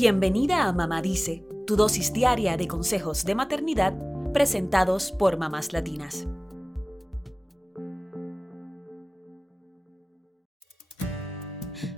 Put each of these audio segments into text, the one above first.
Bienvenida a Mamá Dice, tu dosis diaria de consejos de maternidad presentados por mamás latinas.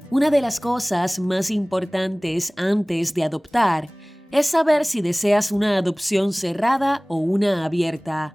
Una de las cosas más importantes antes de adoptar es saber si deseas una adopción cerrada o una abierta.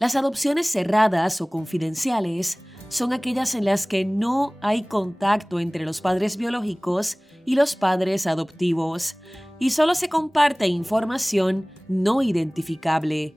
Las adopciones cerradas o confidenciales son aquellas en las que no hay contacto entre los padres biológicos y los padres adoptivos, y solo se comparte información no identificable.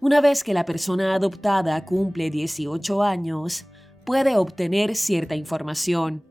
Una vez que la persona adoptada cumple 18 años, puede obtener cierta información.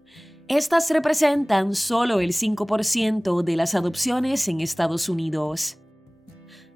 Estas representan solo el 5% de las adopciones en Estados Unidos.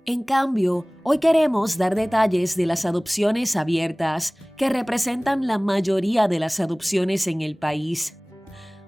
En cambio, hoy queremos dar detalles de las adopciones abiertas, que representan la mayoría de las adopciones en el país.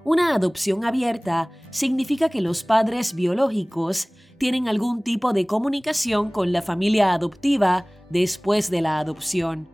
Una adopción abierta significa que los padres biológicos tienen algún tipo de comunicación con la familia adoptiva después de la adopción.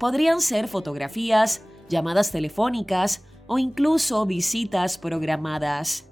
Podrían ser fotografías, llamadas telefónicas o incluso visitas programadas.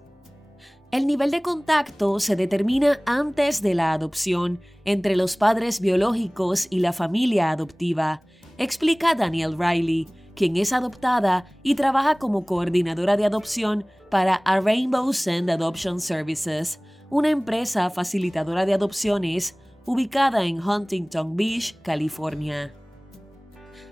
El nivel de contacto se determina antes de la adopción entre los padres biológicos y la familia adoptiva, explica Daniel Riley, quien es adoptada y trabaja como coordinadora de adopción para A Rainbow Send Adoption Services, una empresa facilitadora de adopciones ubicada en Huntington Beach, California.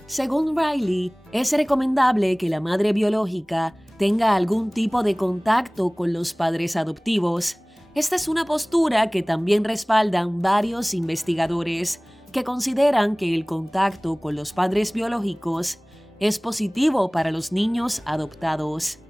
Según Riley, es recomendable que la madre biológica tenga algún tipo de contacto con los padres adoptivos. Esta es una postura que también respaldan varios investigadores que consideran que el contacto con los padres biológicos es positivo para los niños adoptados.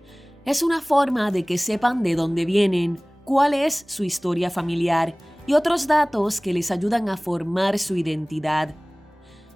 Es una forma de que sepan de dónde vienen, cuál es su historia familiar y otros datos que les ayudan a formar su identidad.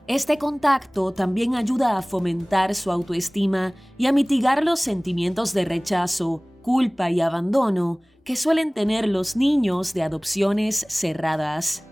Este contacto también ayuda a fomentar su autoestima y a mitigar los sentimientos de rechazo, culpa y abandono que suelen tener los niños de adopciones cerradas.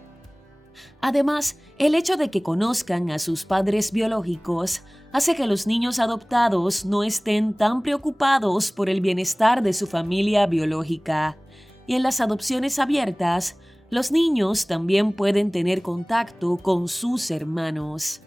Además, el hecho de que conozcan a sus padres biológicos hace que los niños adoptados no estén tan preocupados por el bienestar de su familia biológica. Y en las adopciones abiertas, los niños también pueden tener contacto con sus hermanos.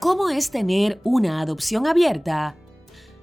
¿Cómo es tener una adopción abierta?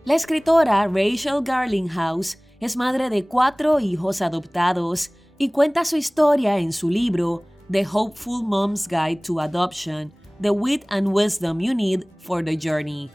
La escritora Rachel Garlinghouse es madre de cuatro hijos adoptados y cuenta su historia en su libro The Hopeful Mom's Guide to Adoption, The Wit and Wisdom You Need for the Journey.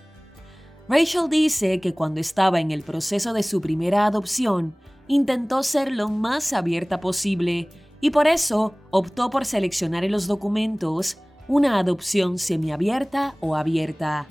Rachel dice que cuando estaba en el proceso de su primera adopción, intentó ser lo más abierta posible y por eso optó por seleccionar en los documentos una adopción semiabierta o abierta.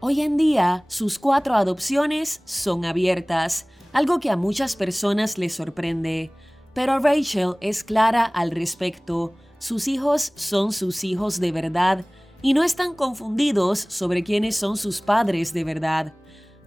Hoy en día, sus cuatro adopciones son abiertas, algo que a muchas personas les sorprende, pero Rachel es clara al respecto. Sus hijos son sus hijos de verdad y no están confundidos sobre quiénes son sus padres de verdad.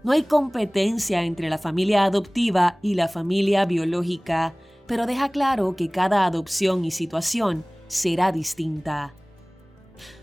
No hay competencia entre la familia adoptiva y la familia biológica pero deja claro que cada adopción y situación será distinta.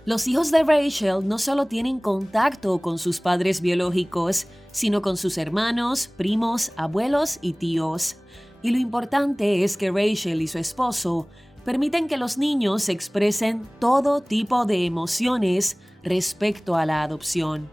Los hijos de Rachel no solo tienen contacto con sus padres biológicos, sino con sus hermanos, primos, abuelos y tíos. Y lo importante es que Rachel y su esposo permiten que los niños expresen todo tipo de emociones respecto a la adopción,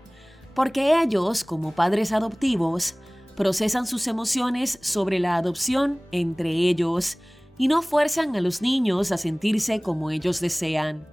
porque ellos, como padres adoptivos, procesan sus emociones sobre la adopción entre ellos y no fuerzan a los niños a sentirse como ellos desean.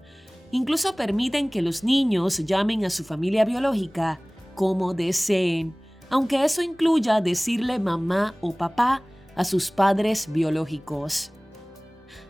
Incluso permiten que los niños llamen a su familia biológica como deseen, aunque eso incluya decirle mamá o papá a sus padres biológicos.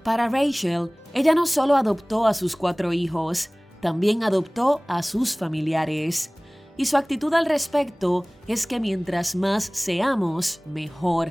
Para Rachel, ella no solo adoptó a sus cuatro hijos, también adoptó a sus familiares y su actitud al respecto es que mientras más seamos, mejor.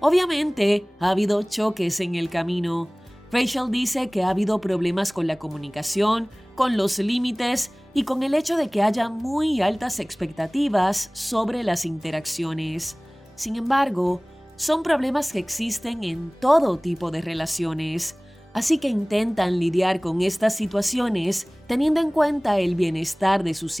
Obviamente, ha habido choques en el camino. Rachel dice que ha habido problemas con la comunicación, con los límites y con el hecho de que haya muy altas expectativas sobre las interacciones. Sin embargo, son problemas que existen en todo tipo de relaciones, así que intentan lidiar con estas situaciones teniendo en cuenta el bienestar de sus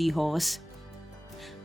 hijos.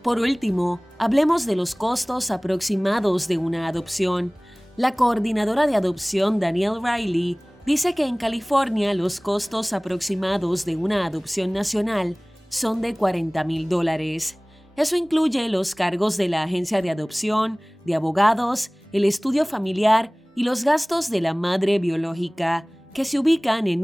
Por último, hablemos de los costos aproximados de una adopción. La coordinadora de adopción Danielle Riley dice que en California los costos aproximados de una adopción nacional son de 40 mil dólares. Eso incluye los cargos de la agencia de adopción, de abogados, el estudio familiar y los gastos de la madre biológica, que se ubican en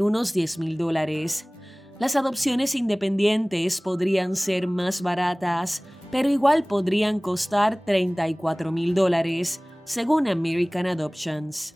unos 10 mil dólares. Las adopciones independientes podrían ser más baratas, pero igual podrían costar 34 mil dólares, según American Adoptions.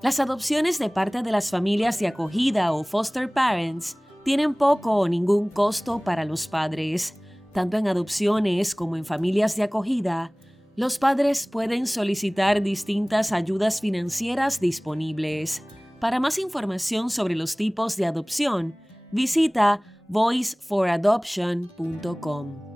Las adopciones de parte de las familias de acogida o foster parents tienen poco o ningún costo para los padres. Tanto en adopciones como en familias de acogida, los padres pueden solicitar distintas ayudas financieras disponibles. Para más información sobre los tipos de adopción, visita voiceforadoption.com.